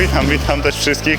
witam, witam też wszystkich.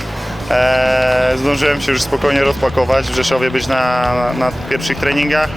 E, zdążyłem się już spokojnie rozpakować, w Rzeszowie być na, na pierwszych treningach.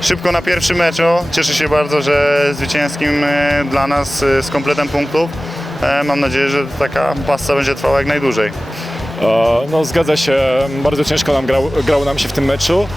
Szybko na pierwszym meczu. Cieszę się bardzo, że zwycięskim e, dla nas e, z kompletem punktów. Mam nadzieję, że taka pasta będzie trwała jak najdłużej. No zgadza się, bardzo ciężko nam grał, grało nam się w tym meczu.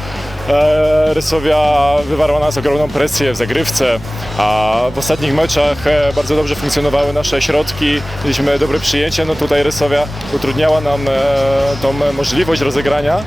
E, Rysowia wywarła na nas ogromną presję w zagrywce, a w ostatnich meczach e, bardzo dobrze funkcjonowały nasze środki, mieliśmy dobre przyjęcie, no tutaj Rysowia utrudniała nam e, tą możliwość rozegrania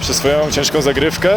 przez swoją ciężką zagrywkę.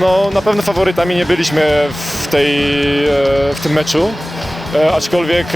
No na pewno faworytami nie byliśmy w, tej, w tym meczu. Aczkolwiek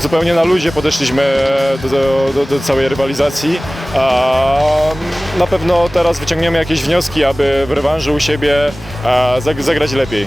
zupełnie na luzie podeszliśmy do, do, do całej rywalizacji. Na pewno teraz wyciągniemy jakieś wnioski, aby w rewanżu u siebie e, zag- zagrać lepiej.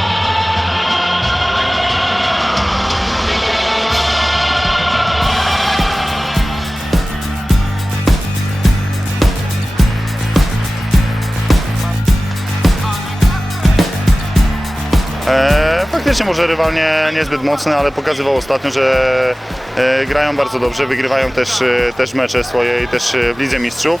Faktycznie może rywal nie, niezbyt mocny, ale pokazywał ostatnio, że e, grają bardzo dobrze, wygrywają też, e, też mecze swoje i też e, w Lidze Mistrzów.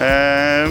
E,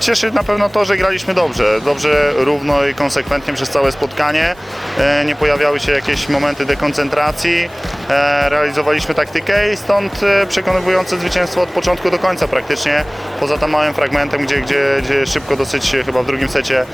Cieszy na pewno to, że graliśmy dobrze, dobrze, równo i konsekwentnie przez całe spotkanie. E, Nie pojawiały się jakieś momenty dekoncentracji. E, Realizowaliśmy taktykę i stąd przekonywujące zwycięstwo od początku do końca praktycznie. Poza tym małym fragmentem, gdzie, gdzie, gdzie szybko dosyć chyba w drugim secie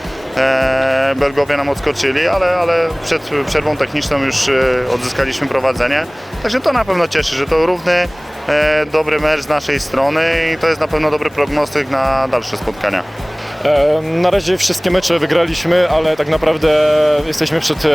Belgowie nam odskoczyli, ale, ale przed przerwą techniczną już e, odzyskaliśmy prowadzenie. Także to na pewno cieszy, że to równy, e, dobry mecz z naszej strony i to jest na pewno dobry prognostyk na dalsze spotkania. E, Na razie wszystkie mecze wygraliśmy, ale tak naprawdę jesteśmy przed, e,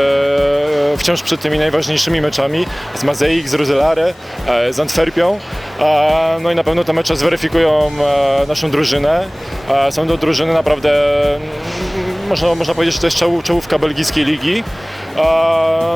wciąż przed tymi najważniejszymi meczami z Mazeik, z Roselare, e, z Antwerpią. E, No i na pewno te mecze zweryfikują e, naszą drużynę. E, Są to drużyny naprawdę, można, można powiedzieć, że to jest czoł- czołówka belgijskiej ligi.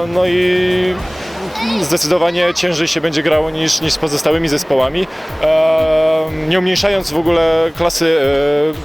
No i zdecydowanie ciężej się będzie grało niż, niż z pozostałymi zespołami, nie umniejszając w ogóle klasy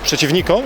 e, przeciwnikom.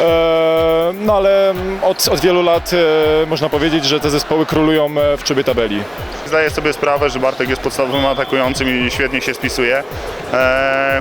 E, no ale od, od wielu lat e, można powiedzieć, że te zespoły królują w czubie tabeli. Zdaję sobie sprawę, że Bartek jest podstawowym atakującym i świetnie się spisuje e,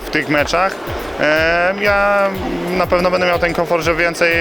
w tych meczach. E, ja na pewno będę miał ten komfort, że więcej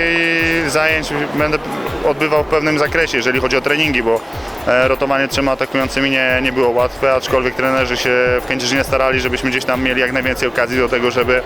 zajęć będę odbywał w pewnym zakresie, jeżeli chodzi o treningi, bo e, rotowanie trzema atakującymi nie, nie było łatwe, aczkolwiek trenerzy się w Kędzierzynie starali, żebyśmy gdzieś tam mieli jak najwięcej okazji do tego, żeby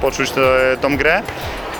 poczuć tę- tą grę.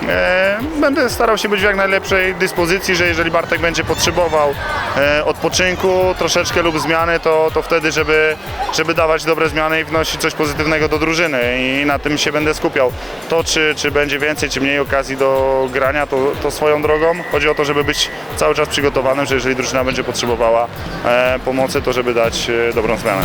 E, Będę starał się być w jak najlepszej dyspozycji, że jeżeli Bartek będzie potrzebował e, odpoczynku troszeczkę lub zmiany, to, to wtedy, żeby, żeby dawać dobre zmiany i wnosić coś pozytywnego do drużyny i na tym się będę skupiał. To, czy, czy będzie więcej, czy mniej okazji do grania, to, to swoją drogą. Chodzi o to, żeby być cały czas przygotowanym, że jeżeli drużyna będzie potrzebowała e, pomocy, to żeby dać e, dobrą zmianę.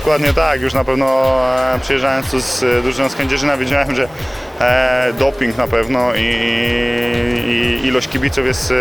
Dokładnie tak, już na pewno e, przyjeżdżając tu z e, drużyną z Kędzierzyna widziałem, że e, doping na pewno i, i ilość kibiców jest e,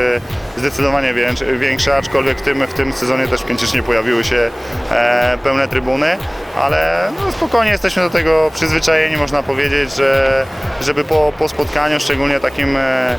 zdecydowanie większ- większa, aczkolwiek w tym, w tym sezonie też w Kędzierzynie pojawiły się e, pełne trybuny, ale no, spokojnie jesteśmy do tego przyzwyczajeni, można powiedzieć, że żeby po, po spotkaniu, szczególnie takim e,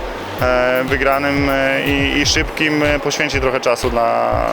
wygranym e, i, i szybkim e, poświęci trochę czasu dla,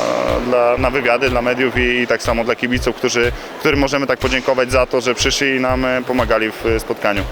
dla, na wywiady, dla mediów i, i tak samo dla kibiców, którzy, którym możemy tak podziękować za to, że przyszli i nam e, pomagali w e, spotkaniu.